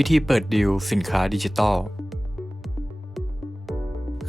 วิธีเปิดดีลสินค้าดิจิตอล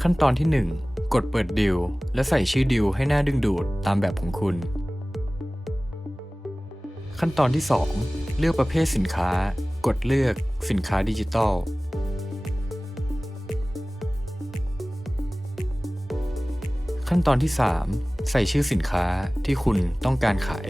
ขั้นตอนที่ 1 กดเปิดดีลและใส่ชื่อดีลให้หน่าดึงดูดตามแบบของคุณ ขั้นตอนที่ 2 เลือกประเภทสินค้า กดเลือกสินค้าดิจิตอล ขั้นตอนที่ 3 ใส่ชื่อสินค้าที่คุณต้องการขาย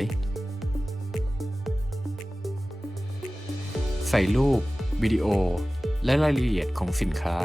ใส่รูป วิดีโอ และรายละเอียดของสินค้า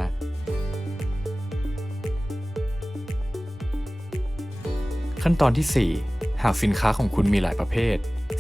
ขั้นตอนที่ 4 หากสินค้าของคุณมีหลายประเภท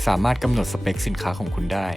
สามารถกำหนดสเปคสินค้าของคุณได้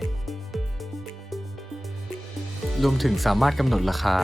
รวมถึงสามารถกำหนดราคา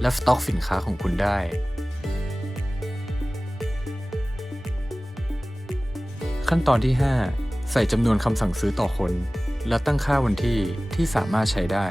และสต็อกสินค้าของคุณได้ขั้นตอนที่ 5 ใส่จำนวนคำสั่งซื้อต่อคน และตั้งค่าวันที่ที่สามารถใช้ได้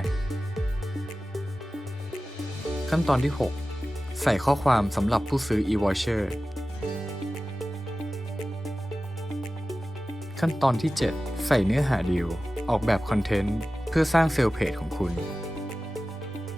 ขั้นตอนที่ 6 ใส่ข้อความสำหรับผู้ซื้อ e-voucher ขั้นตอนที่ 7 ใส่เนื้อหาดีล ออกแบบคอนเทนต์ เพื่อสร้างเซลล์เพจของคุณ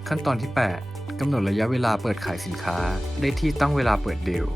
ขั้นตอนที่ 8 กำหนดระยะเวลาเปิดขายสินค้า ได้ที่ตั้งเวลาเปิดดีล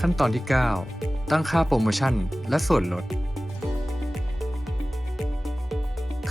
ขั้นตอนที่ 9 ตั้งค่าโปรโมชั่นและส่วนลด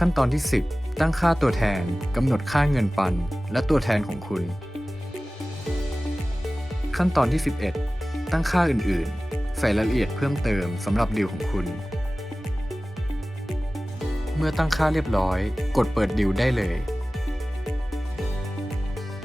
ขั้นตอนที่ 10 ตั้งค่าตัวแทนกำหนดค่าเงินปัน และตัวแทนของคุณ ขั้นตอนที่ 11 ตั้งค่าอื่น ๆ ใส่รายละเอียดเพิ่มเติมสำหรับดีลของคุณ เมื่อตั้งค่าเรียบร้อย กดเปิดดีลได้เลย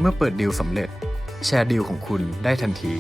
เมื่อเปิดดีลสำเร็จ แชร์ดีลของคุณได้ทันที